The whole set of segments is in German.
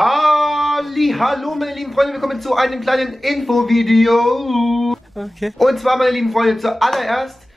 Halli, hallo meine lieben Freunde, willkommen zu einem kleinen Infovideo. Okay. Und zwar meine lieben Freunde, zuallererst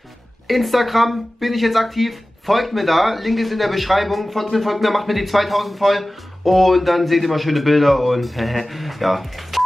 Instagram bin ich jetzt aktiv. Folgt mir da, Link ist in der Beschreibung. Folgt mir, folgt mir, macht mir die 2000 voll. Und dann seht ihr mal schöne Bilder und ja.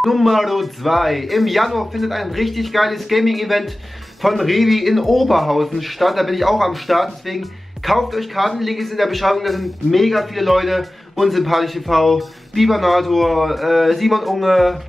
Nummer 2. Im Januar findet ein richtig geiles Gaming-Event von Revi in Oberhausen statt. Da bin ich auch am Start, deswegen Kauft euch Karten, Link ist in der Beschreibung, da sind mega viele Leute. Unsympathische V, Bibernator, äh, Simon Unge,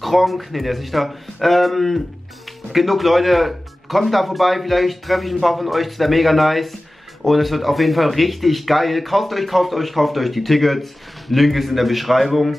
Kronk, ne, der ist nicht da. Ähm, genug Leute, kommt da vorbei, vielleicht treffe ich ein paar von euch, das wäre mega nice. Und es wird auf jeden Fall richtig geil. Kauft euch, kauft euch, kauft euch die Tickets. Link ist in der Beschreibung.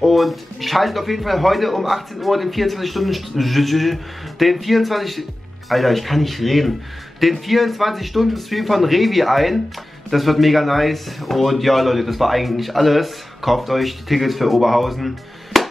Und schaltet auf jeden Fall heute um 18 Uhr den 24 Stunden, den 24, Alter, ich kann nicht reden, den 24-Stunden-Stream von Revi ein. Das wird mega nice. Und ja, Leute, das war eigentlich alles. Kauft euch die Tickets für Oberhausen.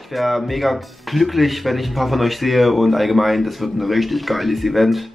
Ich wäre mega glücklich, wenn ich ein paar von euch sehe. Und allgemein, das wird ein richtig geiles Event.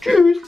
Tschüss.